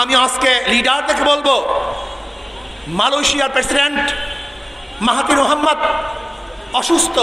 আমি আজকে লিডারদেরকে বলব, মালয়েশিয়ার প্রেসিডেন্ট মাহাতির মোহাম্মদ অসুস্থ,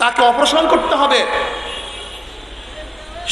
তাকে অপারেশন করতে হবে।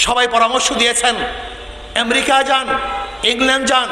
সবাই পরামর্শ দিয়েছেন আমেরিকা যান ইংল্যান্ড যান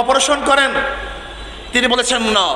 অপারেশন করেন। তিনি বলেছেন, না,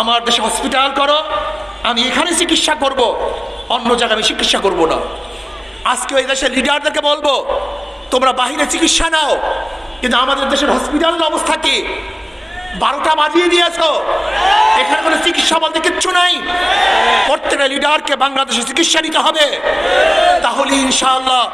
আমার দেশে হসপিটাল করো, আমি এখানে চিকিৎসা করব, অন্য জায়গায় আমি চিকিৎসা করব না। আজকে ওই দেশের লিডারদেরকে বলব, তোমরা বাহিরে চিকিৎসা নাও কিন্তু আমাদের দেশের হসপিটালের অবস্থা কি? বারোটা বাজিয়ে দিয়েছ। এখানে কোনো চিকিৎসা বলতে কিচ্ছু নাই। প্রত্যেকটা লিডারকে বাংলাদেশে চিকিৎসা নিতে হবে। তাহলে ইনশাআল্লাহ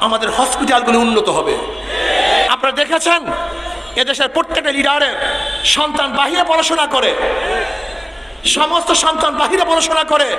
আমাদের হসপিটালগুলো উন্নত হবে। আপনারা দেখেছেন? এদেশের প্রত্যেকটা লিডারের সন্তান বাহিরে পড়াশোনা করে। সমস্ত সন্তান বাহিরে পড়াশোনা করে।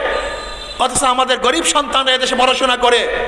অথচ আমাদের গরিব সন্তান এদেশে পড়াশোনা করে।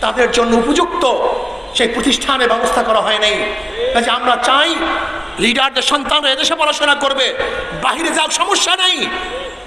তাদের জন্য উপযুক্ত সেই প্রতিষ্ঠানের ব্যবস্থা করা হয় নাই। কাজে আমরা চাই লিডারদের সন্তানরা এদেশে পড়াশোনা করবে, বাহিরে যাওয়ার সমস্যা নেই।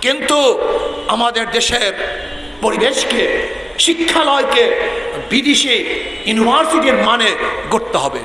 কিন্তু আমাদের দেশের পরিবেশকে, শিক্ষালয়কে, বিদেশি ইউনিভার্সিটির মানে গড়তে হবে।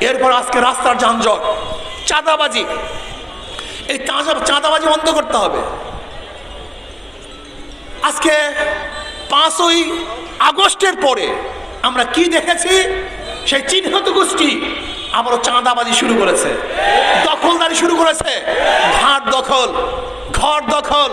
এরপর আজকে রাস্তার যানজট, চাঁদাবাজি। এই চাঁদা- চাঁদাবাজি বন্ধ করতে হবে। আজকে পাঁচই আগস্টের পরে আমরা কি দেখেছি? সেই চিহ্নত গোষ্ঠী আবারও চাঁদাবাজি শুরু করেছে। দখলদারি শুরু করেছে। ঘাট দখল, ঘর দখল,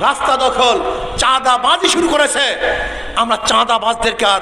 রাস্তা দখল, চাঁদাবাজি শুরু করেছে। আমরা চাঁদাবাজদেরকে আর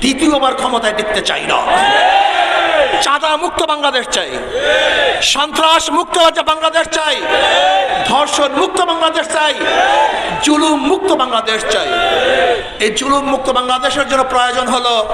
দ্বিতীয়বার ক্ষমতায় দেখতে চাই না। চাঁদা মুক্ত বাংলাদেশ চাই। সন্ত্রাস মুক্ত বাংলাদেশ চাই। ধর্ষণ মুক্ত বাংলাদেশ চাই। জুলুম মুক্ত বাংলাদেশ চাই। এই জুলুম মুক্ত বাংলাদেশের জন্য প্রয়োজন হলো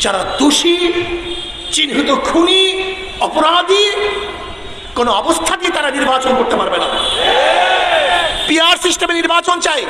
যারা দোষী, চিহ্নিত খুনি, অপরাধী, কোনো অবস্থাতেই তারা নির্বাচন করতে পারবে না। পিআর সিস্টেমে নির্বাচন চাই।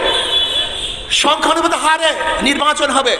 সংখ্যানুপাত হারে নির্বাচন হবে।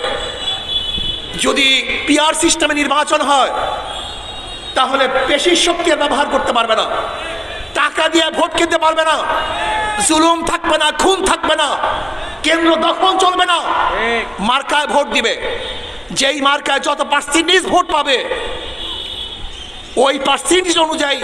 যদি পিআর সিস্টেমে নির্বাচন হয়, তাহলে পেশির শক্তি ব্যবহার করতে পারবে না। টাকা দিয়ে ভোট কিনতে পারবে না। জুলুম থাকবে না, খুন থাকবে না। কেন্দ্র দখল চলবে না। মার্কায় ভোট দিবে। যেই মার্কায় যত পার্সেন্টেজ ভোট পাবে, ওই পার্সেন্টেজ অনুযায়ী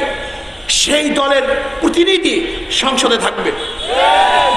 সেই দলের প্রতিনিধি সংসদে থাকবে।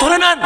ধরে নেন,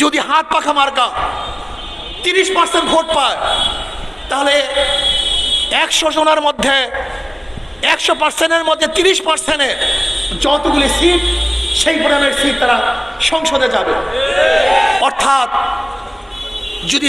যদি হাত পাখা মার্কা তিরিশ পার্সেন্ট ভোট পায় একশো জনের মধ্যে, একশো পার্সেন্টের মধ্যে, তিরিশ পার্সেন্টে যতগুলি সিট, সেই পরিমাণের সিট তারা সংসদে যাবে। অর্থাৎ যদি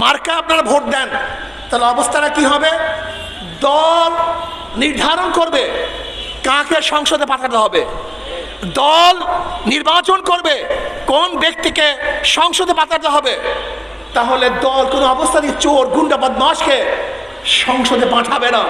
মার্কা আপনারা ভোট দেন, তাহলে অবস্থাটা কি হবে? দল নির্ধারণ করবে কাকে সংসদে পাঠাতে হবে। দল নির্বাচন করবে কোন ব্যক্তিকে সংসদে পাঠাতে হবে। তাহলে দল কোনো অবস্থাতেই চোর, গুন্ডা বদমাসকে সংসদে পাঠাবে না।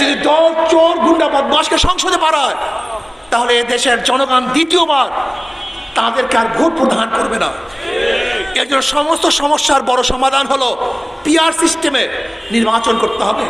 যদি দল চোর, গুন্ডা বদমাসকে সংসদে পাঠায়, তাহলে দেশের জনগণ দ্বিতীয়বার তাদেরকে আর ভোট প্রদান করবে না। এর জন্য সমস্ত সমস্যার বড় সমাধান হলো পিআর সিস্টেমে নির্বাচন করতে হবে।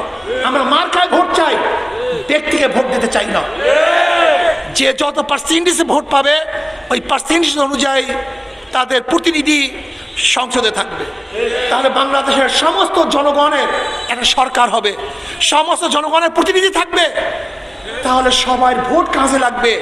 আমরা মার্কায় ভোট চাই, ব্যক্তিকে ভোট দিতে চাই না। যে যত পার্সেন্টেজে ভোট পাবে, ওই পার্সেন্টেজ অনুযায়ী তাদের প্রতিনিধি সংসদে থাকবে। তাহলে বাংলাদেশের সমস্ত জনগণের একটা সরকার হবে। সমস্ত জনগণের প্রতিনিধি থাকবে। তাহলে সবার ভোট কাজে লাগবে।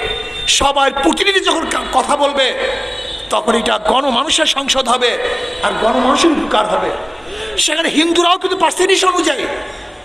সবার প্রতিনিধি যখন কথা বলবে, তখন এটা গণমানুষের সংসদ হবে আর গণমানুষের উপকার হবে। সেখানে হিন্দুরাও কিন্তু পার্সেন্টেজ অনুযায়ী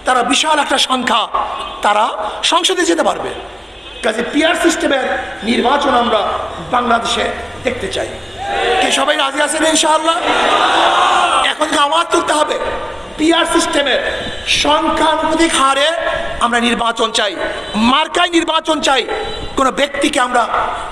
তারা বিশাল একটা সংখ্যা তারা সংসদে যেতে পারবে। কাজে পিআর সিস্টেমের নির্বাচন আমরা বাংলাদেশে দেখতে চাই। সবাই রাজি আছেন ইনশাআল্লাহ? এখন আওয়াজ তুলতে হবে পিআর সিস্টেমের সংখ্যানুপাতিক হারে আমরা নির্বাচন চাই। মার্কায় নির্বাচন চাই, কোনো ব্যক্তিকে আমরা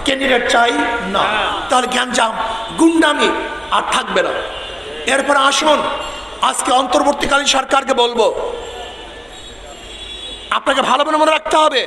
ক্যান্ডিডেট চাই না। তাহলে গ্যাঞ্জাম, গুন্ডামি আর থাকবে না। এরপর আসুন, আজকে অন্তর্বর্তীকালীন সরকারকে বলব, আপনাকে ভালো মনে মনে রাখতে হবে,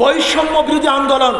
বৈষম্য বিরোধী আন্দোলন,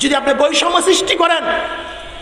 যদি আপনি বৈষম্য সৃষ্টি করেন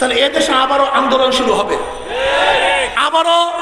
তাহলে এদেশে আবারও আন্দোলন শুরু হবে। আবারও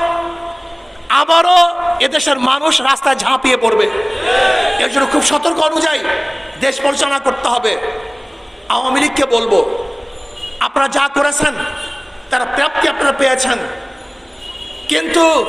আবারও এদেশের মানুষ রাস্তায় ঝাঁপিয়ে পড়বে। এর জন্য খুব সতর্ক অনুযায়ী দেশ পরিচালনা করতে হবে। আওয়ামী লীগকে বলব, আপনারা যা করেছেন, তারা প্রাপ্তি আপনারা পেয়েছেন। কিন্তু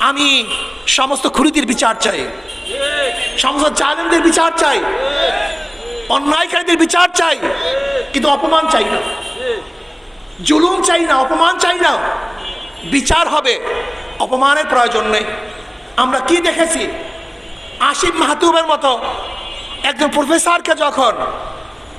আমি সমস্ত খুরিদের বিচার চাই। সমস্ত জালেমদের বিচার চাই। অন্যায়কারীদের বিচার চাই। কিন্তু অপমান চাই না। জুলুম চাই না, অপমান চাই না। বিচার হবে, অপমানের প্রয়োজন নেই। আমরা কি দেখেছি? আসিফ মাহতুবের মতো একজন প্রফেসরকে যখন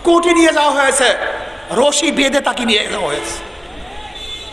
কোর্টে নিয়ে যাওয়া হয়েছে, রশি বেঁধে তাকে নিয়ে যাওয়া হয়েছে।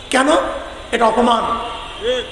কেন? এটা অপমান।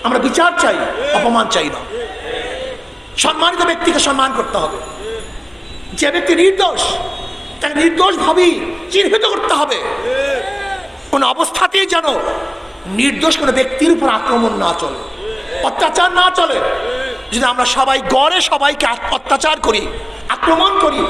আমরা বিচার চাই, অপমান চাই না। সম্মানিত ব্যক্তিকে সম্মান করতে হবে। যে ব্যক্তি নির্দোষ, তাকে নির্দোষ ভাবেই চিহ্নিত করতে হবে। কোন অবস্থাতেই যেন নির্দোষ কোনো ব্যক্তির উপর আক্রমণ না চলে, অত্যাচার না চলে। যদি আমরা সবাই গড়ে সবাইকে অত্যাচার করি, আক্রমণ করি,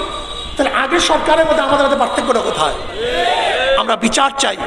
তাহলে আগের সরকারের মধ্যে আমাদের মধ্যে পার্থক্যটা কোথায়? আমরা বিচার চাই,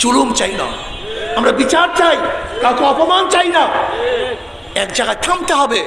জুলুম চাই না। আমরা বিচার চাই, কাউকে অপমান চাই না। এক জায়গায় থামতে হবে,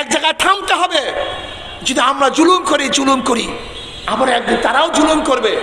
এক জায়গায় থামতে হবে। যদি আমরা জুলুম করি জুলুম করি, আবার একদিন তারাও জুলুম করবে।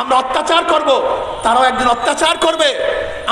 আমরা অত্যাচার করব, তারাও একদিন অত্যাচার করবে,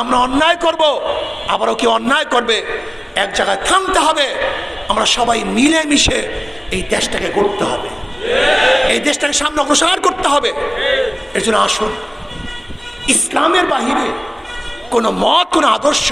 আমরা অন্যায় করব, আবারও কেউ অন্যায় করবে, এক জায়গায় থামতে হবে, আমরা সবাই মিলেমিশে এই দেশটাকে গড়তে হবে। এই দেশটাকে সামনে অগ্রসর করতে হবে। এর জন্য আসুন, ইসলামের বাহিরে কোনো মত, কোনো আদর্শ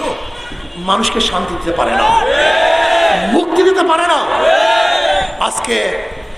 মানুষকে শান্তি দিতে পারে না, মুক্তি দিতে পারে না। আজকে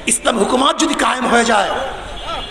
ইসলাম হুকুমাত যদি কায়েম হয়ে যায়,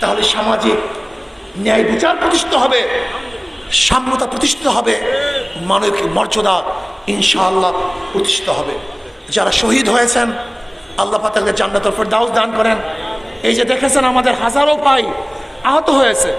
তাহলে সামাজিক ন্যায় বিচার প্রতিষ্ঠিত হবে, সাম্যতা প্রতিষ্ঠিত হবে, মানবিক মর্যাদা ইনশাআল্লাহ প্রতিষ্ঠিত হবে। যারা শহীদ হয়েছেন, আল্লাহ পাতাকে জান্নাতুল ফেরদাউস দান করেন। এই যে দেখেছেন আমাদের হাজারো ভাই আহত হয়েছে,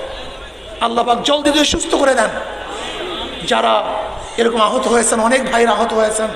আল্লাহ পাক জলদি দিয়ে সুস্থ করে দেন। যারা এরকম আহত হয়েছেন, অনেক ভাইরা আহত হয়েছেন,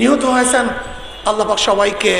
নিহত হয়েছেন, আল্লাহ পাক সবাইকে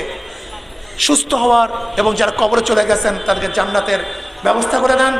সুস্থ হওয়ার এবং যারা কবরে চলে গেছেন, তাদেরকে জান্নাতের ব্যবস্থা করে দেন।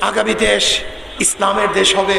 আগামী দেশ ইসলামের দেশ হবে।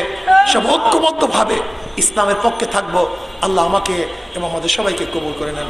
সব ঐক্যবদ্ধভাবে ইসলামের পক্ষে থাকব। আল্লাহ আমাকে এবং আমাদের সবাইকে কবুল করে নেন।